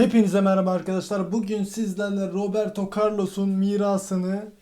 Hepinize merhaba arkadaşlar. Bugün sizlerle Roberto Carlos'un mirasını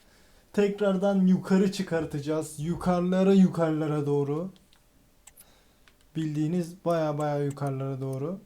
tekrardan yukarı çıkartacağız. Yukarılara yukarılara doğru. Bildiğiniz baya baya yukarılara doğru.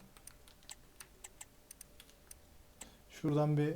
Şuradan bir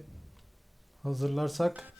hazırlarsak.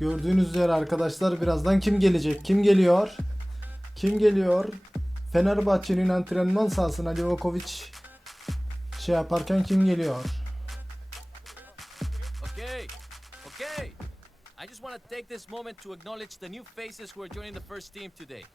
Gördüğünüz üzere arkadaşlar birazdan kim gelecek? Kim geliyor? Kim geliyor? Fenerbahçe'nin antrenman sahasına Livakovic şey yaparken kim geliyor?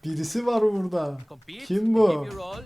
Birisi var burada. Kim bu? give your all,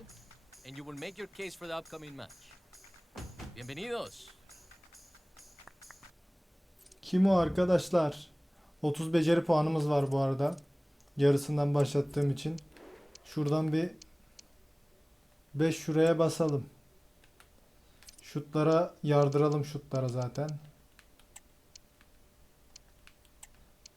and you will make your case for the upcoming match. Bienvenidos. Kim o arkadaşlar? 30 beceri puanımız var bu arada. Yarısından başlattığım için. Şuradan bir 5 şuraya basalım. Şutlara yardıralım şutlara zaten.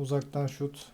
Uzaktan şut.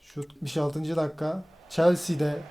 Şut 66. dakika. Chelsea'de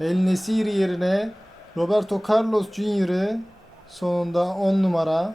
El Nesiri yerine Roberto Carlos Jr.'ı sonunda 10 numara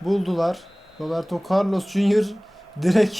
buldular. Roberto Carlos Jr. direkt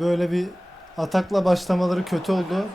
böyle bir atakla başlamaları kötü oldu.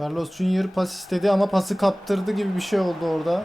Carlos Jr. pas istedi ama pası kaptırdı gibi bir şey oldu orada.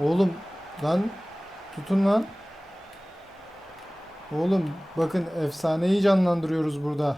Oğlum lan tutun lan. Oğlum bakın efsaneyi canlandırıyoruz burada.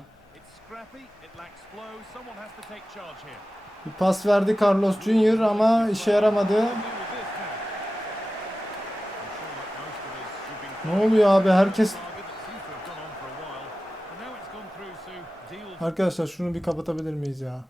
Bir pas verdi Carlos Jr. ama işe yaramadı. Ne oluyor abi herkes Arkadaşlar şunu bir kapatabilir miyiz ya?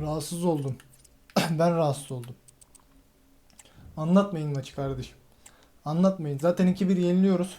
Rahatsız oldum. ben rahatsız oldum. Anlatmayın maçı kardeşim. Anlatmayın. Zaten 2-1 yeniliyoruz.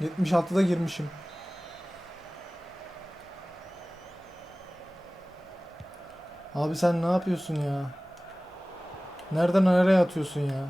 76'da girmişim. Abi sen ne yapıyorsun ya? Nereden nereye atıyorsun ya?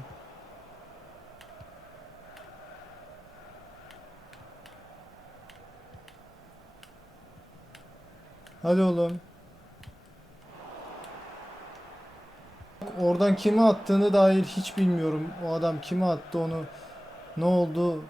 Hadi oğlum. Oradan kime attığını dair hiç bilmiyorum. O adam kime attı onu. Ne oldu?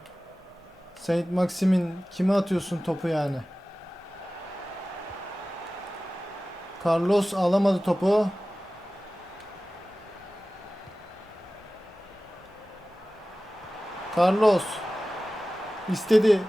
Saint Maxim'in kime atıyorsun topu yani? Carlos alamadı topu. Carlos istedi.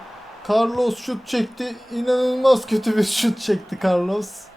Carlos şut çekti. İnanılmaz kötü bir şut çekti Carlos.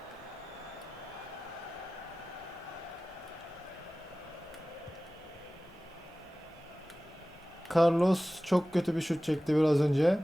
Carlos çok kötü bir şut çekti biraz önce.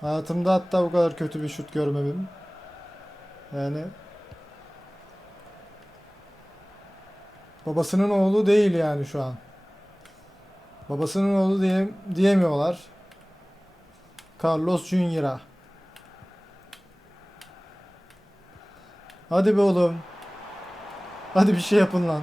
Hayatımda hatta bu kadar kötü bir şut görmedim. Yani babasının oğlu değil yani şu an. Babasının oğlu diye diyemiyorlar. Carlos Junior'a. Hadi be oğlum. Hadi bir şey yapın lan.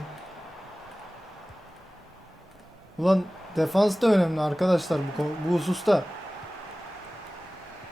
Ulan defans da önemli arkadaşlar bu, bu hususta.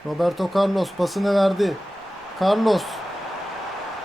Roberto Carlos pasını verdi. Carlos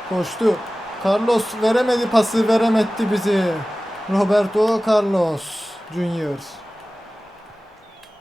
koştu. Carlos veremedi pası veremetti bizi. Roberto Carlos Junior.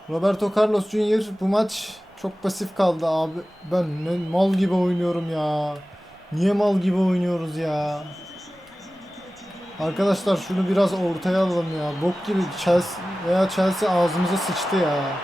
Roberto Carlos Jr. bu maç çok pasif kaldı abi. Ben ne mal gibi oynuyorum ya. Niye mal gibi oynuyoruz ya? Arkadaşlar şunu biraz ortaya alalım ya. Bok gibi Chelsea veya Chelsea ağzımıza sıçtı ya.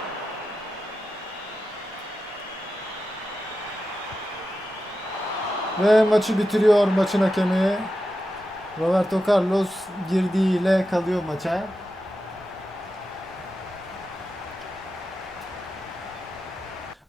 Ve maçı bitiriyor maçın hakemi. Roberto Carlos girdiğiyle kalıyor maça.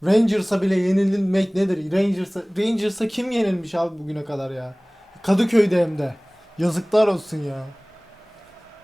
Rangers'a bile yenilmek nedir? Rangers'a Rangers'a kim yenilmiş abi bugüne kadar ya? Kadıköy'de hem de. Yazıklar olsun ya.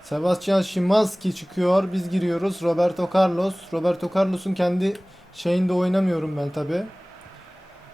Sebastian Szymanski çıkıyor. Biz giriyoruz. Roberto Carlos. Roberto Carlos'un kendi şeyinde oynamıyorum ben tabi.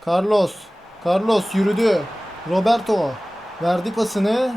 Carlos. Carlos yürüdü. Roberto verdi pasını.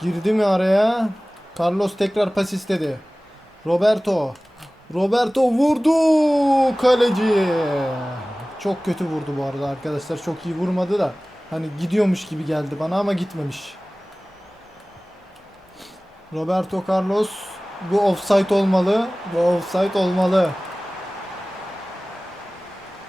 Girdi mi araya? Carlos tekrar pas istedi. Roberto. Roberto vurdu. Kaleci. Çok kötü vurdu bu arada arkadaşlar. Çok iyi vurmadı da. Hani gidiyormuş gibi geldi bana ama gitmemiş. Roberto Carlos. Bu offside olmalı. Bu offside olmalı.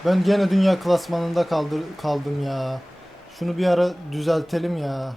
Ben gene dünya klasmanında kaldır, kaldım ya. Şunu bir ara düzeltelim ya.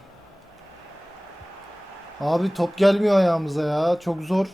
Abi top gelmiyor ayağımıza ya. Çok zor.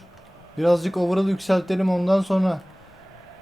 Birazcık overall yükseltelim ondan sonra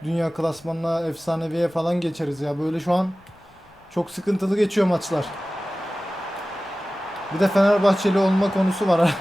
dünya klasmanına efsaneviye falan geçeriz ya. Böyle şu an çok sıkıntılı geçiyor maçlar. Bir de Fenerbahçeli olma konusu var ha.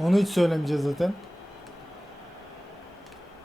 Onu hiç söylemeyeceğiz zaten.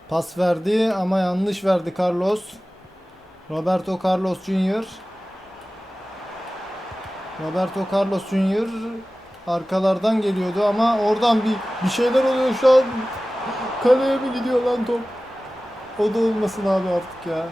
Pas verdi ama yanlış verdi Carlos. Roberto Carlos Jr. Roberto Carlos Jr. arkalardan geliyordu ama oradan bir bir şeyler oluyor şu an. Kaleye mi gidiyor lan top? O da olmasın abi artık ya.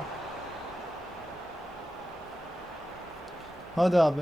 Hadi abi.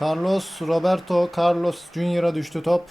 Carlos Roberto Carlos Jr.'a düştü top.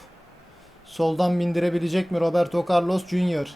Soldan bindirebilecek mi Roberto Carlos Jr.?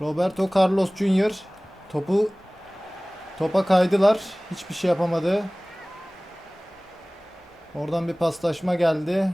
Roberto Carlos Jr. topu topa kaydılar. Hiçbir şey yapamadı. Oradan bir paslaşma geldi.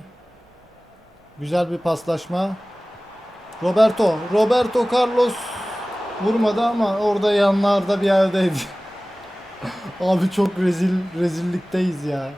Güzel bir paslaşma. Roberto, Roberto Carlos vurmadı ama orada yanlarda bir yerdeydi. Abi çok rezil rezillikteyiz ya.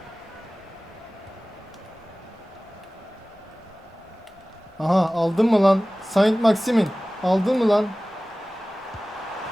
Aha aldın mı lan? Saint Maximin. Aldın mı lan?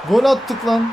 Gol attık lan.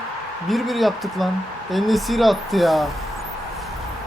1-1 yaptık lan. El Nesiri attı ya.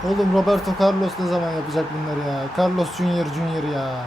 Oğlum Roberto Carlos ne zaman yapacak bunları ya? Carlos Junior Junior ya.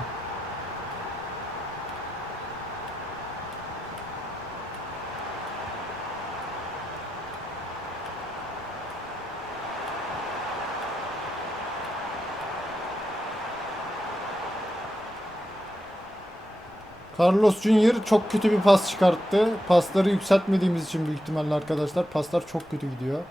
Carlos Junior çok kötü bir pas çıkarttı. Pasları yükseltmediğimiz için büyük ihtimalle arkadaşlar. Paslar çok kötü gidiyor.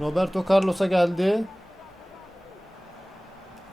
Roberto Carlos'a geldi.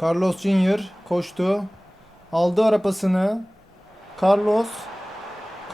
Carlos Junior koştu. Aldı arapasını. Carlos.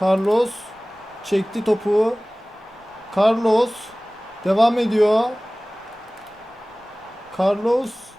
Carlos çekti topu. Carlos devam ediyor. Carlos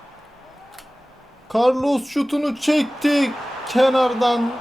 Carlos şutunu çekti kenardan.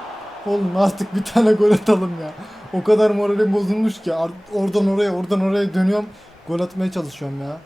Oğlum artık bir tane gol atalım ya. O kadar moralim bozulmuş ki oradan oraya oradan oraya dönüyorum. Gol atmaya çalışıyorum ya.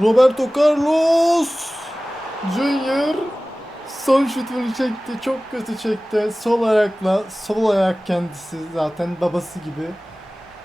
Roberto Carlos Junior son şutunu çekti. Çok kötü çekti. Sol ayakla, sol ayak kendisi zaten babası gibi.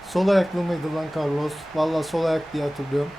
Sol ayaklı mıydı lan Carlos? Vallahi sol ayak diye hatırlıyorum.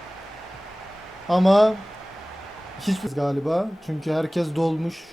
Ama hiçbir galiba. Çünkü herkes dolmuş.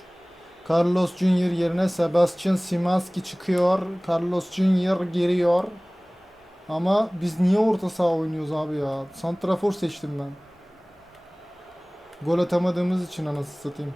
Carlos Junior yerine Sebastian Simanski çıkıyor. Carlos Junior giriyor. Ama biz niye orta saha oynuyoruz abi ya? Santrafor seçtim ben. Gol atamadığımız için anasını satayım.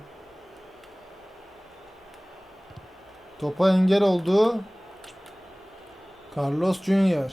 Topa engel oldu. Carlos Junior.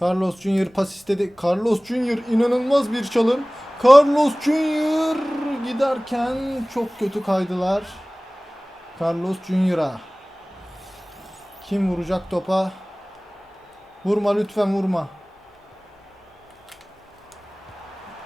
Carlos Junior pas istedi. Carlos Junior inanılmaz bir çalım. Carlos Junior giderken çok kötü kaydılar. Carlos Junior'a. Kim vuracak topa? Vurma lütfen vurma.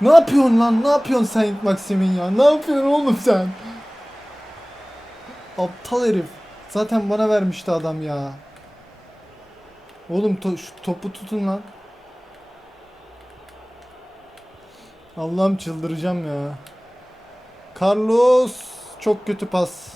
Ne yapıyorsun lan? Ne yapıyorsun Saint Maximin ya? Ne yapıyorsun oğlum sen? Aptal herif. Zaten bana vermişti adam ya. Oğlum to- şu topu tutun lan. Allah'ım çıldıracağım ya. Carlos çok kötü pas.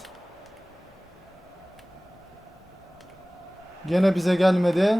Gene bize gelmedi.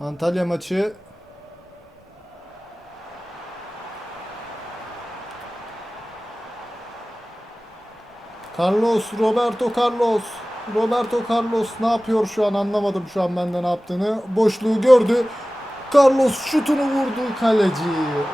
Antalya maçı Carlos, Roberto Carlos. Roberto Carlos ne yapıyor şu an anlamadım şu an bende ne yaptığını. Boşluğu gördü. Carlos şutunu vurdu kaleci.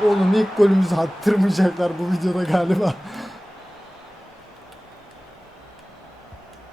Oğlum ilk golümüzü attırmayacaklar bu videoda galiba.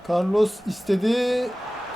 Carlos istedi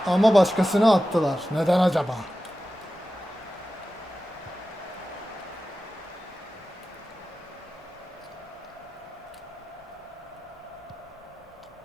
ama başkasını attılar. Neden acaba?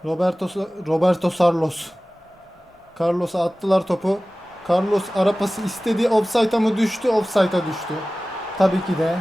Roberto Roberto Carlos. Carlos'a attılar topu. Carlos ara pası istedi. Offside'a mı düştü? Offside'a düştü. Tabii ki de.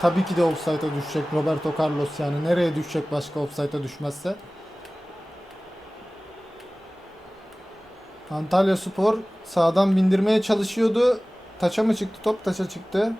Tabii ki de offside'a düşecek Roberto Carlos yani. Nereye düşecek başka offside'a düşmezse? Antalya Spor sağdan bindirmeye çalışıyordu. Taça mı çıktı top? Taça çıktı.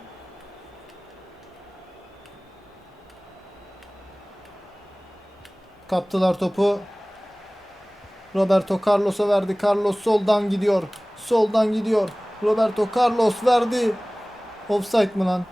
Kaptılar topu. Roberto Carlos'a verdi. Carlos soldan gidiyor. Soldan gidiyor. Roberto Carlos verdi. Offside mı lan?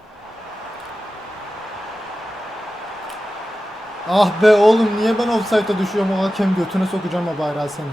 Ah be oğlum niye ben offside'a düşüyorum o hakem götüne sokacağım o bayrağı senin.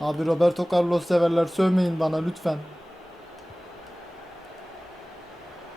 Abi Roberto Carlos severler sövmeyin bana lütfen.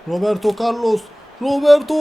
Roberto Carlos. Roberto!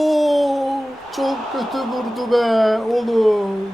Çok kötü vurdu be oğlum.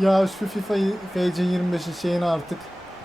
Ya şu FIFA FC 25'in şeyine artık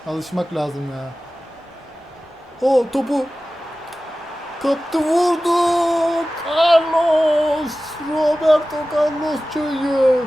alışmak lazım ya. O topu kaptı vurdu. Carlos! Roberto Carlos Junior.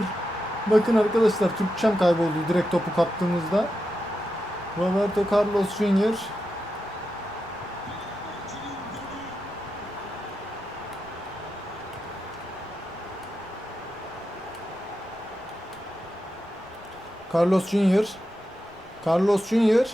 Bakın arkadaşlar Türkçem kayboldu direkt topu kaptığımızda. Roberto Carlos Junior. Carlos Junior. Carlos Junior.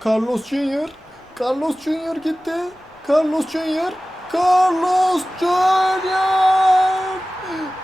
Carlos Junior. Carlos Junior gitti. Carlos Junior. Carlos Junior.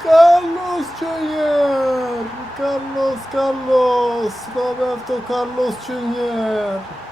Carlos Junior. Carlos Carlos. Roberto Carlos Junior.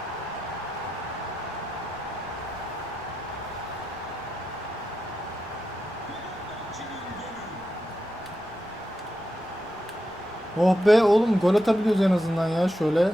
Oh be oğlum gol atabiliyoruz en azından ya şöyle.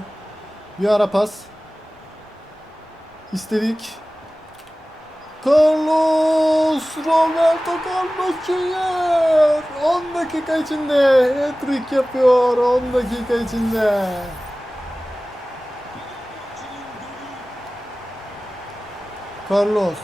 Bir ara pas. İstedik. Carlos Roberto Carlos Junior 10 dakika içinde hat-trick yapıyor 10 dakika içinde. Carlos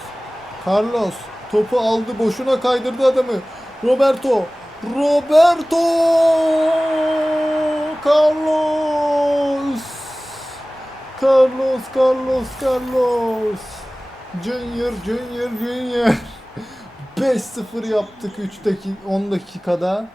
Carlos topu aldı boşuna kaydırdı adamı. Roberto Roberto Carlos Carlos Carlos Carlos Junior Junior Junior 5-0 yaptık 3 dakika 10 dakikada.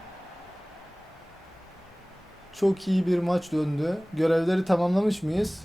Çok iyi bir maç döndü. Görevleri tamamlamış mıyız?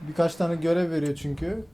Birkaç tane görev veriyor çünkü.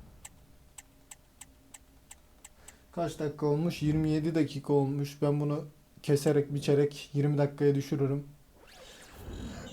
Kaç dakika olmuş? 27 dakika olmuş. Ben bunu keserek biçerek 20 dakikaya düşürürüm.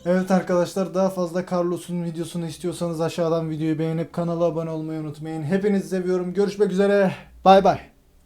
Evet arkadaşlar daha fazla Carlos'un videosunu istiyorsanız aşağıdan videoyu beğenip kanala abone olmayı unutmayın. Hepinizi seviyorum. Görüşmek üzere. Bay bay.